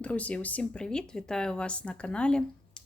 Друзі, усім привіт! Вітаю вас на каналі.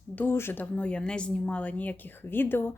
Дуже давно я не знімала ніяких відео.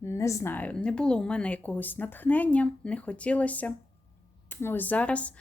Не знаю, не було у мене якогось натхнення, не хотілося. Ось зараз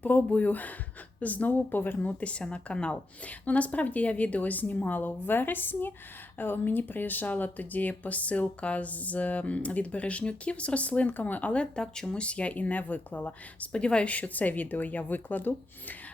пробую знову повернутися на канал. Ну, насправді я відео знімала в вересні. Е, Мені приїжджала тоді посилка з, від бережнюків з рослинками, але так чомусь я і не виклала. Сподіваюся, що це відео я викладу.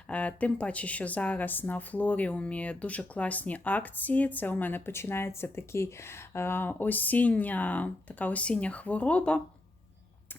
Е, Тим паче, що зараз на флоріумі дуже класні акції. Це у мене починається такий е, осіння, така осіння хвороба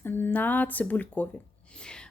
на цибулькові.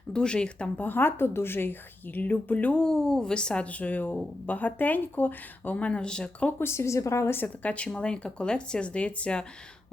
Дуже їх там багато, дуже їх люблю, висаджую багатенько. У мене вже крокусів зібралася така чималенька колекція, здається,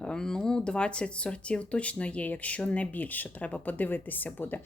ну, 20 сортів точно є, якщо не більше, треба подивитися буде.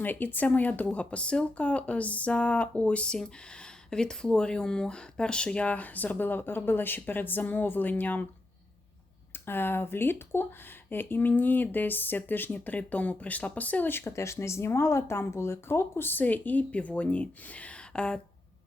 Е, І це моя друга посилка е, за осінь від Флоріуму. Першу я зробила, робила ще перед замовленням е, влітку. Е, І мені десь тижні три тому прийшла посилочка, теж не знімала. Там були крокуси і півонії.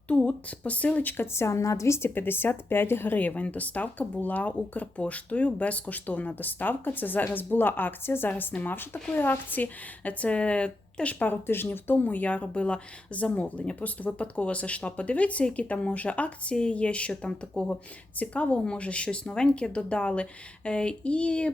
Тут посилочка ця на 255 гривень. Доставка була Укрпоштою, безкоштовна доставка. Це зараз була акція, зараз нема вже такої акції. Це теж пару тижнів тому я робила замовлення. Просто випадково зайшла подивитися, які там може акції є, що там такого цікавого, може щось новеньке додали. Е, І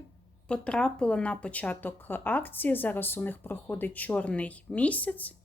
потрапила на початок акції. Зараз у них проходить чорний місяць.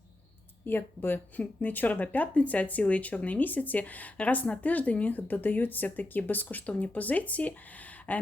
Якби не чорна п'ятниця, а цілий чорний місяці, Раз на тиждень їх додаються такі безкоштовні позиції,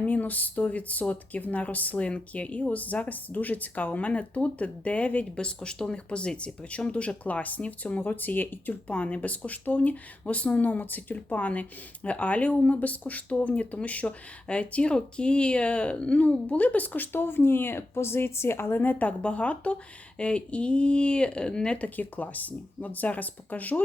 мінус 100% на рослинки. І ось зараз дуже цікаво. У мене тут 9 безкоштовних позицій, причому дуже класні. В цьому році є і тюльпани безкоштовні. В основному це тюльпани е, аліуми безкоштовні, тому що е, ті роки е, ну, були безкоштовні позиції, але не так багато е, і не такі класні. От зараз покажу,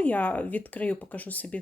я відкрию, покажу собі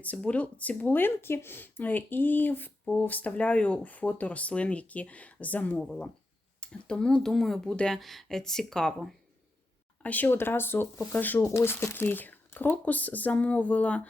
цибулинки е, і в- повставляю фото рослин, які замовила. Тому, думаю, буде е, цікаво. А ще одразу покажу ось такий крокус замовила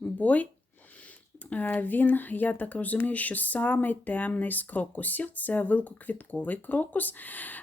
Boy. Е, Він, я так розумію, що самий темний з крокусів це вилкоквітковий крокус.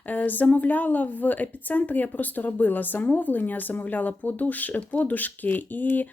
Е, Замовляла в епіцентрі, я просто робила замовлення, замовляла подуш, подушки і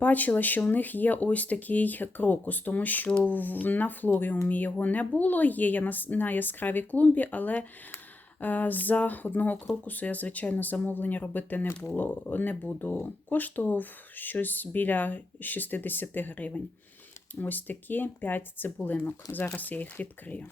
бачила, що в них є ось такий крокус, тому що на флоріумі його не було, є я на, яскравій клумбі, але е, за одного крокусу я, звичайно, замовлення робити не, було, не буду. Коштував щось біля 60 гривень. Ось такі 5 цибулинок. Зараз я їх відкрию.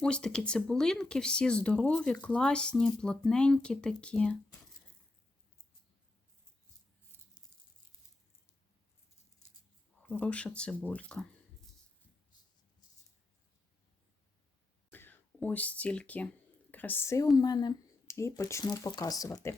Ось такі цибулинки, всі здорові, класні, плотненькі такі. Хороша цибулька. Ось стільки краси у мене і почну показувати.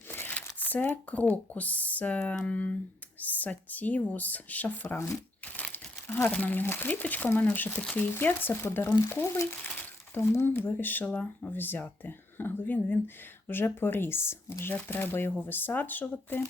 Це крокус ем, сатівус шафран. Гарна в нього квіточка, у мене вже такий є, це подарунковий, тому вирішила взяти. Але він, він вже поріс, вже треба його висаджувати.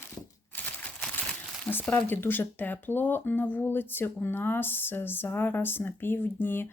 Насправді дуже тепло на вулиці. У нас зараз на півдні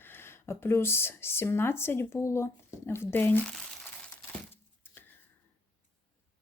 плюс 17 було в день.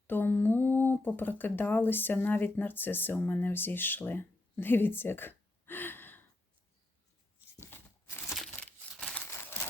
Тому попрокидалися, навіть нарциси у мене взійшли. Дивіться, як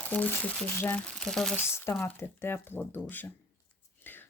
хочуть вже проростати, тепло дуже.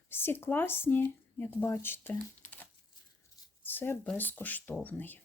Всі класні, як бачите. Це безкоштовний.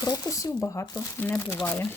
Крокусів багато не буває.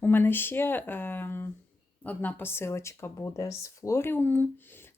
У мене ще е, одна посилочка буде з флоріуму,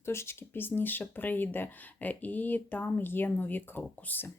трошечки пізніше прийде, е, і там є нові крокуси.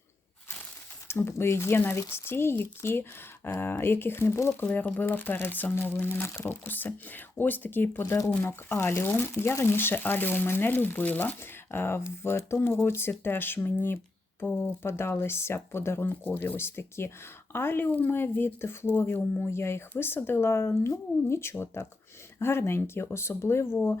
Б- Є навіть ті, які, е, яких не було, коли я робила перед замовлення на крокуси. Ось такий подарунок аліум. Я раніше аліуми не любила. Е, В тому році теж мені попадалися подарункові ось такі аліуми від флоріуму. Я їх висадила. Ну, нічого так. Гарненькі, особливо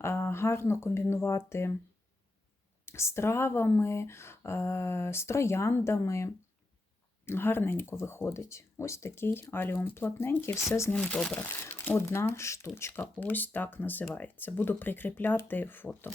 гарно комбінувати з травами, е, з трояндами. Гарненько виходить. Ось такий аліум плотненький, все з ним добре. Одна штучка, ось так називається. Буду прикріпляти фото.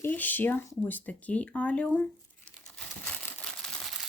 І ще ось такий аліум.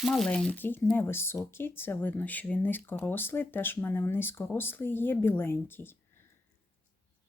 Маленький, невисокий. Це видно, що він низькорослий. Теж в мене низькорослий є біленький.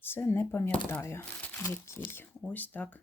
Це не пам'ятаю, який. Ось так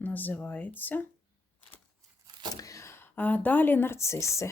називається. А далі нарциси.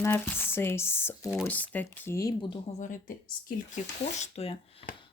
Нарцис ось такий. Буду говорити, скільки коштує.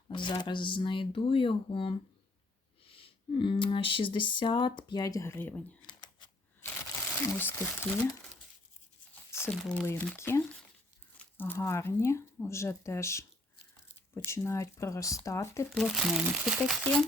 Зараз знайду його 65 гривень. Ось такі цибулинки. Гарні, вже теж починають проростати, плотненькі такі.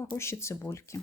Хороші цибульки.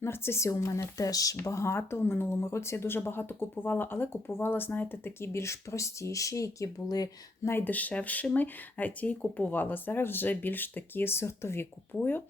Нарцисів у мене теж багато. У минулому році я дуже багато купувала, але купувала, знаєте, такі більш простіші, які були найдешевшими, а ті й купувала. Зараз вже більш такі сортові купую.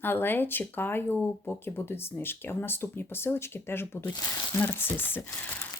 Але чекаю, поки будуть знижки. А в наступній посилочці теж будуть нарциси.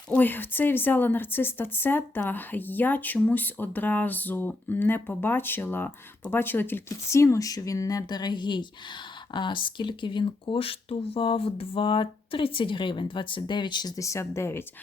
Ой, цей взяла нарциста цета. Я чомусь одразу не побачила. Побачила тільки ціну, що він недорогий. Скільки він коштував? 2, 30 гривень, 29,69.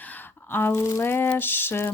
Але ж е,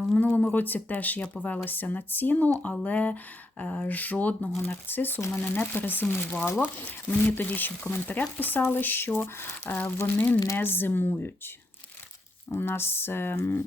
в минулому році теж я повелася на ціну, але е, жодного нарцису у мене не перезимувало. Мені тоді ще в коментарях писали, що е, вони не зимують. У нас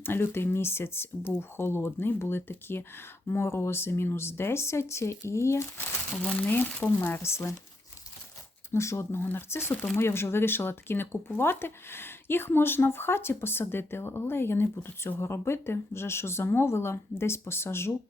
лютий місяць був холодний, були такі морози мінус 10, і вони померзли. Жодного нарцису, тому я вже вирішила такі не купувати. Їх можна в хаті посадити, але я не буду цього робити. Вже що замовила, десь посажу,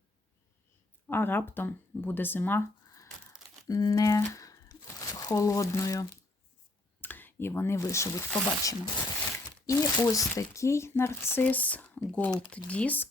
а раптом буде зима не холодною. І вони вишивуть, побачимо. І ось такий нарцис Gold Disc.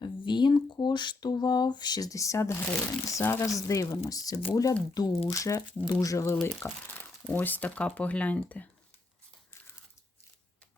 Він коштував 60 гривень. Зараз дивимось, цибуля дуже-дуже велика. Ось така, погляньте.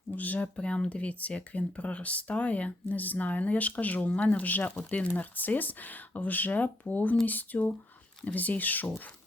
Вже прям дивіться, як він проростає. Не знаю. Ну, я ж кажу, у мене вже один нарцис вже повністю взійшов.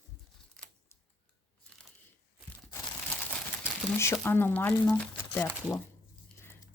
Тому що аномально тепло.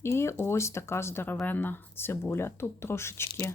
І ось така здоровенна цибуля. Тут трошечки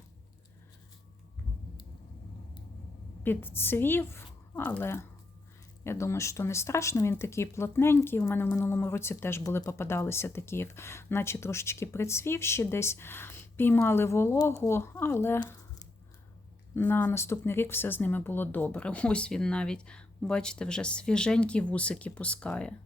підцвів, але я думаю, що не страшно, він такий плотненький. У мене в минулому році теж були попадалися такі, як наче трошечки прицвівші, десь піймали вологу, але на наступний рік все з ними було добре. Ось він навіть, бачите, вже свіженькі вусики пускає.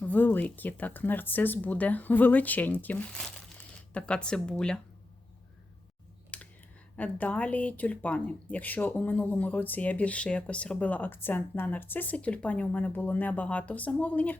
Великі, так, нарцис буде величеньким. Така цибуля. Далі тюльпани. Якщо у минулому році я більше якось робила акцент на нарциси, тюльпанів у мене було небагато в замовленнях,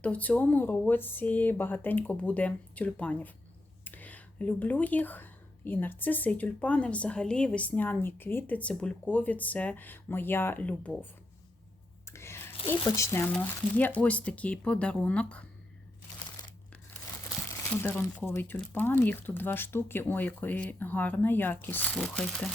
то в цьому році багатенько буде тюльпанів. Люблю їх. І нарциси, і тюльпани, взагалі, весняні квіти, цибулькові це моя любов. І почнемо. Є ось такий подарунок. Подарунковий тюльпан. Їх тут два штуки. Ой, якої гарна якість, слухайте.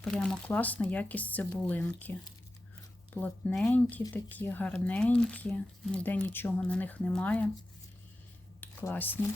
Прямо класна якість цибулинки. Плотненькі такі, гарненькі, ніде нічого на них немає. Класні.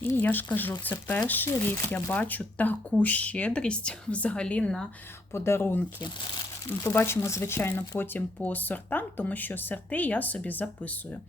І я ж кажу, це перший рік я бачу таку щедрість взагалі на подарунки. Побачимо, звичайно, потім по сортам, тому що сорти я собі записую.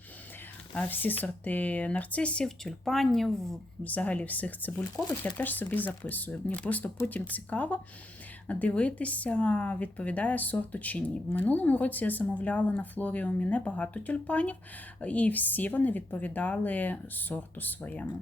Всі сорти нарцисів, тюльпанів, взагалі всіх цибулькових я теж собі записую. Мені просто потім цікаво дивитися, відповідає сорту чи ні. В минулому році я замовляла на флоріумі небагато тюльпанів, і всі вони відповідали сорту своєму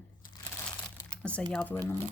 заявленому.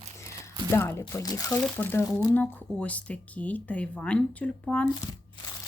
Далі поїхали подарунок ось такий Тайвань тюльпан.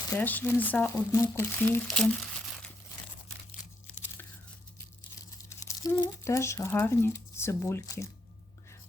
Теж він за одну копійку. Ну, теж гарні цибульки.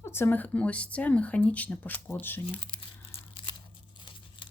Ну, Оце, ось це механічне пошкодження.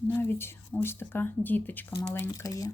Навіть ось така діточка маленька є.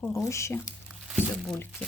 Хороші цибульки.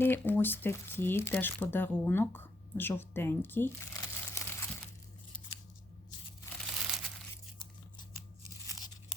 Далі ось такий теж подарунок, жовтенький.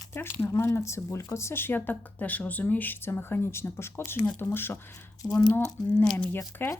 Теж нормальна цибулька. Це ж я так теж розумію, що це механічне пошкодження, тому що воно не м'яке.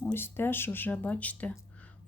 Ось теж уже, бачите,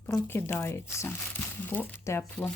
прокидається, бо тепло.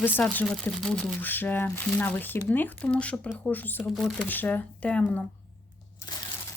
Висаджувати буду вже на вихідних, тому що приходжу з роботи вже темно.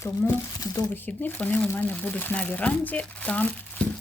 Тому до вихідних вони у мене будуть на віранді, там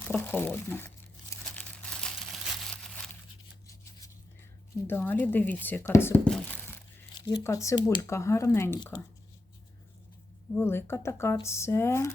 прохолодно. Далі дивіться, яка цибулька. Яка цибулька гарненька. Велика така. Це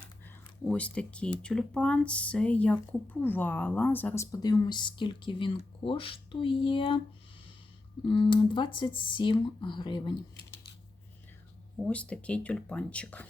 ось такий тюльпан. Це я купувала. Зараз подивимось, скільки він коштує. 27 гривень. Ось такий тюльпанчик.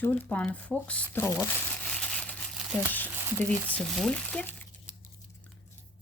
Тюльпан Фокстрот. Теж дві цибульки.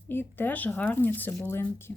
І теж гарні цибулинки.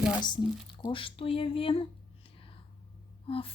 Класні. Коштує він.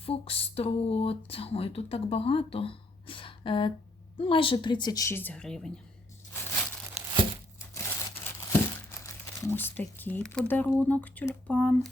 Фокстрот. Ой, тут так багато. Е, майже 36 гривень. Ось такий подарунок тюльпан.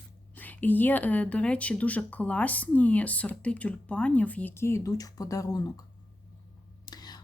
І є, е, до речі, дуже класні сорти тюльпанів, які йдуть в подарунок.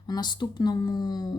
У наступному,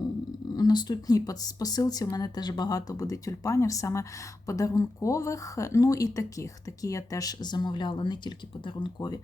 у наступній посилці в мене теж багато буде тюльпанів, саме подарункових, ну і таких. Такі я теж замовляла, не тільки подарункові.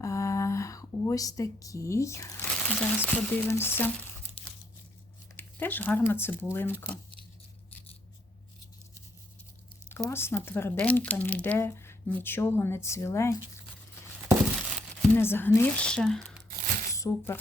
Е, ось такий. Зараз подивимося. Теж гарна цибулинка. Класна, тверденька, ніде нічого не цвіле, не згнивше. Супер.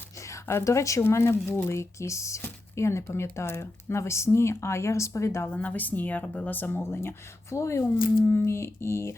До речі, у мене були якісь, я не пам'ятаю, навесні, а я розповідала, навесні я робила замовлення Флоріумі і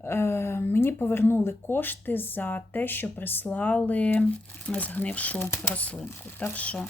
е, мені повернули кошти за те, що прислали згнившу рослинку. Так що,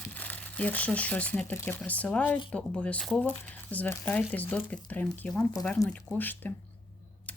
якщо щось не таке присилають, то обов'язково звертайтесь до підтримки, вам повернуть кошти.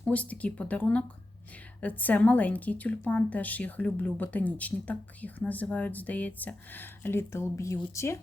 Ось такий подарунок. Це маленький тюльпан, теж їх люблю, ботанічні, так їх називають, здається, Little Beauty.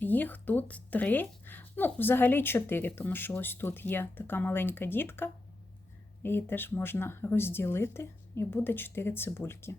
Їх тут три, ну, взагалі чотири, тому що ось тут є така маленька дітка. Її теж можна розділити, і буде чотири цибульки.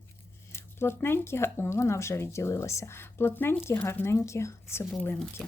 Плотненькі, о, вона вже відділилася. Плотненькі, гарненькі цибулинки.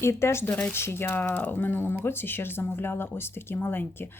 І теж, до речі, я в минулому році ще ж замовляла ось такі маленькі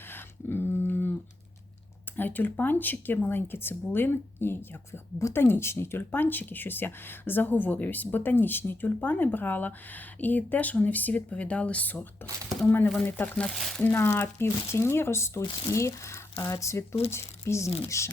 тюльпанчики, маленькі цибулинки, як їх, ботанічні тюльпанчики, щось я заговорююсь, ботанічні тюльпани брала, і теж вони всі відповідали сорту. У мене вони так на, на півтіні ростуть і а, цвітуть пізніше.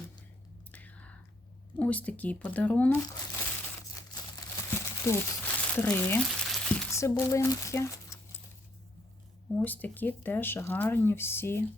Ось такий подарунок. Тут три цибулинки. Ось такі теж гарні всі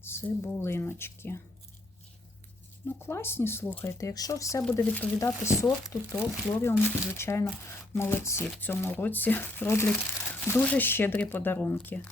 цибулиночки. Ну, класні, слухайте. Якщо все буде відповідати сорту, то Флоріум, звичайно, молодці. В цьому році роблять дуже щедрі подарунки.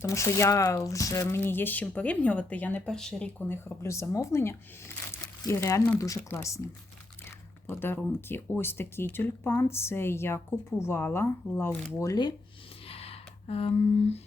Тому що я вже мені є з чим порівнювати. Я не перший рік у них роблю замовлення. І реально дуже класні подарунки. Ось такий тюльпан. Це я купувала лаволі. Ем,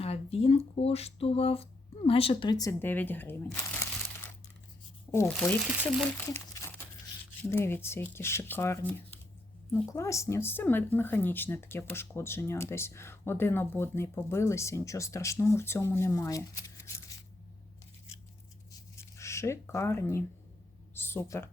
а він коштував майже 39 гривень. Ого, які цибульки. Дивіться, які шикарні. Ну, класні. Це механічне таке пошкодження. Десь один об одний побилися, нічого страшного в цьому немає. Шикарні. Супер.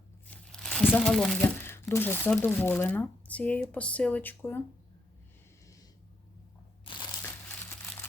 Загалом я дуже задоволена цією посилочкою.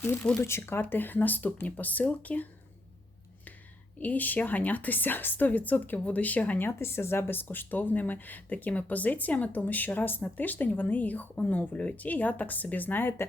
І буду чекати наступні посилки І ще ганятися, 100% буду ще ганятися за безкоштовними такими позиціями, тому що раз на тиждень вони їх оновлюють. І я так собі, знаєте,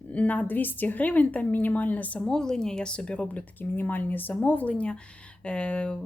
на 200 гривень там мінімальне замовлення. Я собі роблю такі мінімальні замовлення. Е,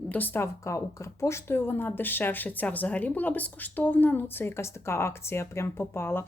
Доставка Укрпоштою вона дешевше. Ця взагалі була безкоштовна. Ну, це якась така акція прям попала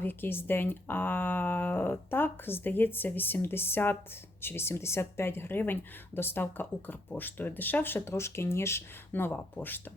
в якийсь день. А так, здається, 80 чи 85 гривень доставка Укрпоштою. Дешевше трошки, ніж нова пошта.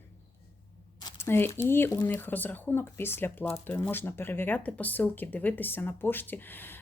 Е, І у них розрахунок після платою. Можна перевіряти посилки, дивитися на пошті,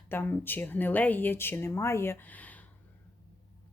там, чи гниле є, чи немає.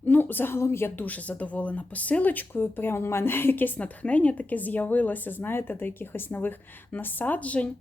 Ну, загалом я дуже задоволена посилочкою. Прямо у мене якесь натхнення таке з'явилося, знаєте, до якихось нових насаджень.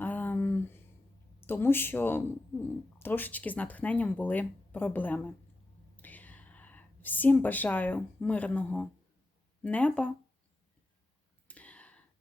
Ем, тому що трошечки з натхненням були проблеми. Всім бажаю мирного неба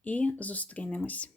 і зустрінемось.